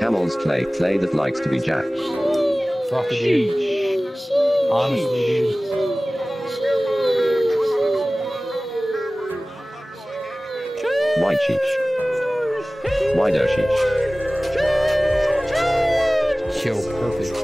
Camel's clay, clay that likes to be jacked. Fuck it, dude. Honestly, dude. White sheesh. Wider sheesh. Yo, perfect.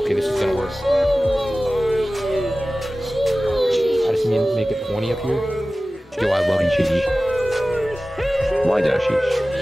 Okay, this is gonna work. I just need to make it pointy up here. Yo, I love you, GG. Wider sheesh.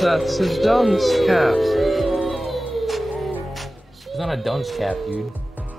That's a dunce cap. It's not a dunce cap, dude.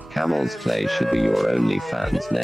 Camel's clay should be your only fan's name.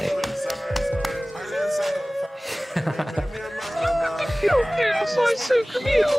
Okay, I so Camille.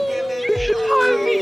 You should hire me.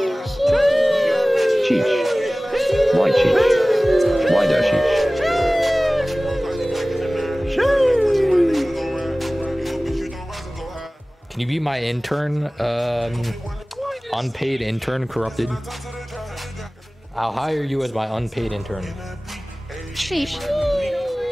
Sheesh. White sheesh. Wider sheesh. Can you be my intern? Um, unpaid intern, corrupted. I'll hire you as my unpaid intern. Sheesh.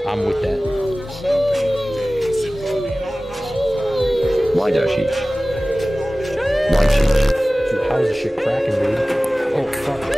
I'm with that. Wider sheesh. White sheesh. Dude, how's this shit cracking, dude? Oh, fuck.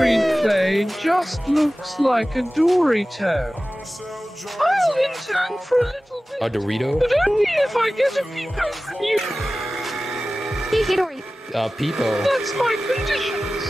White cream clay just looks like a Dorito. I'll intern for a little bit, A Dorito? but only if I get a peepo from you. Hikidori. Uh, Peepo. That's my conditions.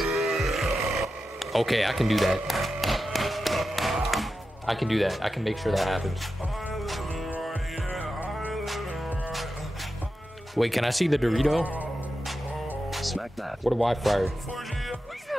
Okay, I can do that. I can do that. I can make sure that happens. Wait, can I see the Dorito? Smack that. What a wildfire.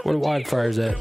What a wildfire's at?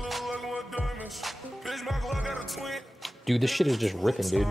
Dude, this shit is just ripping, dude.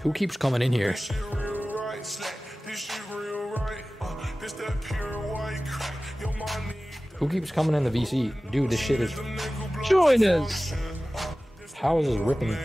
Who keeps coming in here? Who keeps coming in the VC? Dude, this shit is. Join us. How is this ripping?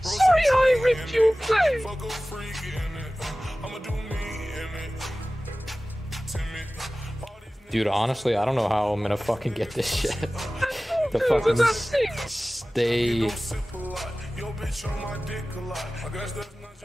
Sorry I ripped your clay. Dude, honestly, I don't know how I'm gonna fucking get this shit. the But fucking that's stay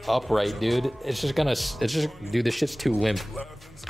upright, dude. It's just gonna. It's just, dude. This shit's too limp.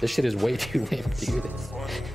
This shit is way too limp, dude.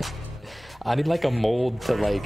I need like a mold to like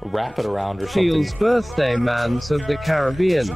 wrap it around or something. Feels birthday man of the Caribbean.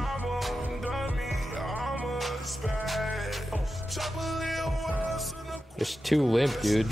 It's too limp, dude.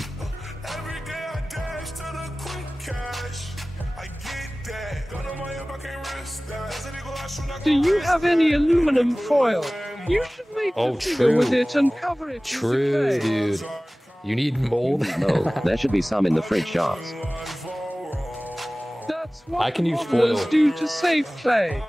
Do you have any aluminum foil? You should make Oh, a figure true. with it and cover it True, with the clay. dude. You need mold. No, there should be some in the fridge jars. That's what I can use modelers foil. do to save clay.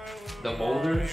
The molders.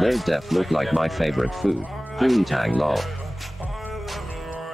Those def look like my favorite food. Poontang lol.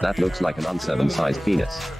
That looks like an uncircumcised penis.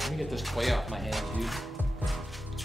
Let me get this clay off my hands, dude.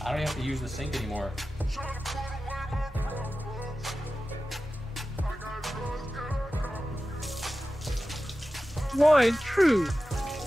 I don't have to use the sink anymore. Why true?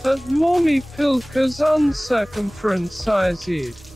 That mommy pilka's uncircumcised.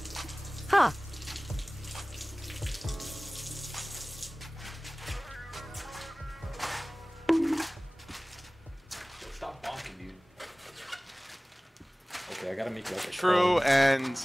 I gotta make like a True and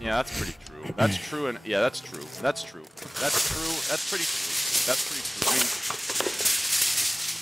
yeah, that's pretty true. That's true and yeah, that's true. That's true. That's true. That's pretty true. That's pretty true. I mean,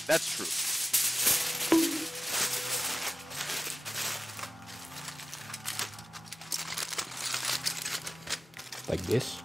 that's true. like this.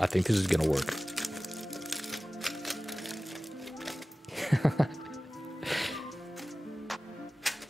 I think this is gonna work.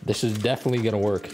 this is definitely gonna work.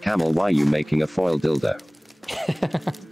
Camel, why are you making a foil dildo?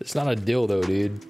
It's not a dildo, dude.